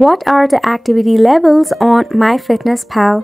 What are the activity levels on MyFitnessPal?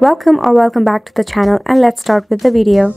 Welcome or welcome back to the channel and let's start with the video.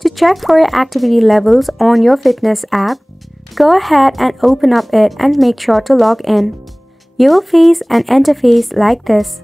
To check for your activity levels on your fitness app, go ahead and open up it and make sure to log in. You will face an interface like this.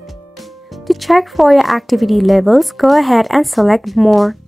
To check for your activity levels, go ahead and select more.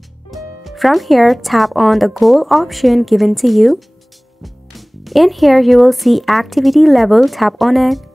From here, tap on the goal option given to you. In here, you will see activity level, tap on it.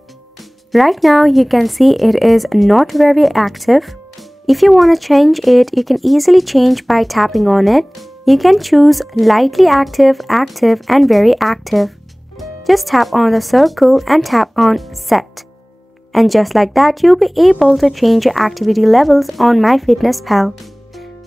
Right now you can see it is not very active. If you want to change it, you can easily change by tapping on it. You can choose lightly active, active and very active. Just tap on the circle and tap on set. And just like that, you'll be able to change your activity levels on MyFitnessPal.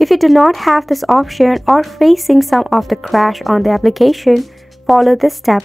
If you do not have this option or facing some of the crash on the application, follow this step.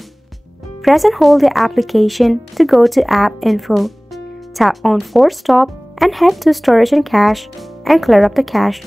Press and hold the application to go to App Info. Tap on Force Stop and head to Storage and Cache and clear up the cache.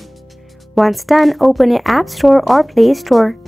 Once done, open your App Store or Play Store.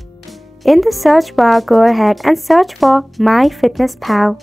In the search bar, go ahead and search for MyFitnessPal.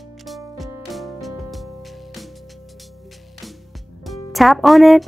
Tap on it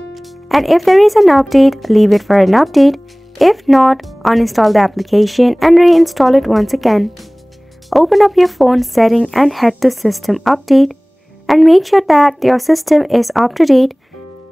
and if there is an update, leave it for an update. If not, uninstall the application and reinstall it once again. Open up your phone setting and head to system update and make sure that your system is up to date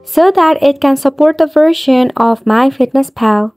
so that it can support the version of MyFitnessPal.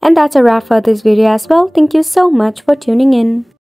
And that's a wrap for this video as well. Thank you so much for tuning in.